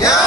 Yeah.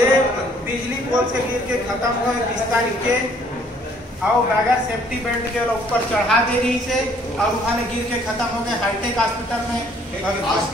ये बिजली पोल से गिर के खत्म हुए बीस तारीख के और बगैर सेफ्टी बेल्ट के ऊपर चढ़ा दे रही से और वहाँ गिर के खत्म हो गए हाईटेक हॉस्पिटल में।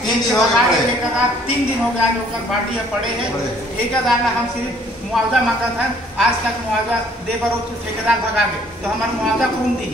तीन दिन हो गए तीन दिन हो गया लोग भाटिया पड़े हैं। ठेकेदार ने हम सिर्फ़ मुआवजा मांगा था आज तक मुआवजा दे बरो तो ठेकेदार भगा गए तो हमारा मुआवजा खून दी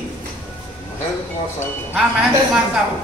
हाँ। महेंद्र कुमार साहू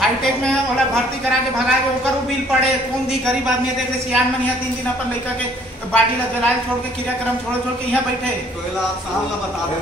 हाईटेक में ओला भर्ती करा के भगा के ओकर बिल पड़े कौन दी गरीब आदमी देख ले सियान में यहाँ तीन दिन अपन लड़का के बाड़ी ला जलाल छोड़ के क्रियाक्रम छोड़ छोड़ के यहाँ बैठे तो साहब ला बता दे।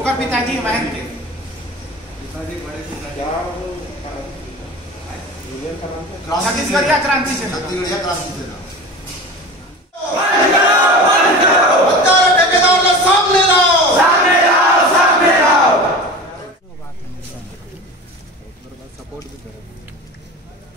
ओकर पिताजी महेंद्र के। छत्तीसगढ़िया क्रांति से छत्तीसगढ़िया क्रांति सेना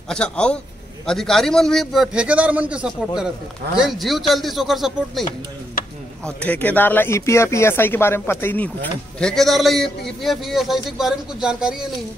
अच्छा और अधिकारी मन भी ठेकेदार मन के सपोर्ट करत है। जेन जीव चलती सोकर सपोर्ट नहीं। है और ठेकेदार ला ईपीएफ ईएसआई के बारे में पता ही नहीं कुछ। ठेकेदार ला ईपीएफ ईएसआई के बारे में कुछ जानकारी ही नहीं है।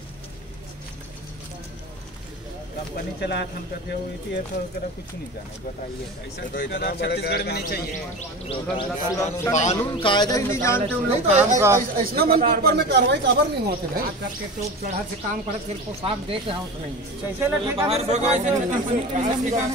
कंपनी चला हम कहते हो ईपीएफ वगैरह कुछ नहीं जाने बताइए। छत्तीसगढ़ में नहीं चाहिए। कानून कायदा ही नहीं जानते उन लोग। काम का। ऐसा मन ऊपर में कार्रवाई काबर नहीं होते भाई। करके तो चढ़ा से काम करे फिर पोशाक दे के हाउस नहीं कैसे ला ठेकेदार कंपनी के काम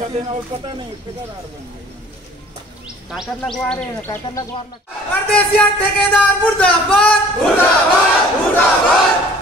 काकर लगवा रहे हैं काकर लगवा रहे हैं। परदेशिया ठेकेदार मुर्दाबाद। मुर्दाबाद मुर्दाबाद।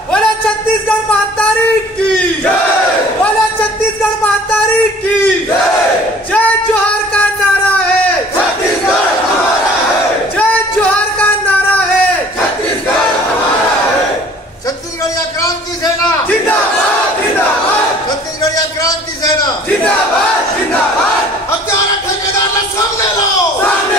छत्तीसगढ़ क्रांति सेना। जिंदाबाद जिंदाबाद। छत्तीसगढ़ क्रांति सेना। जिंदाबाद जिंदाबाद।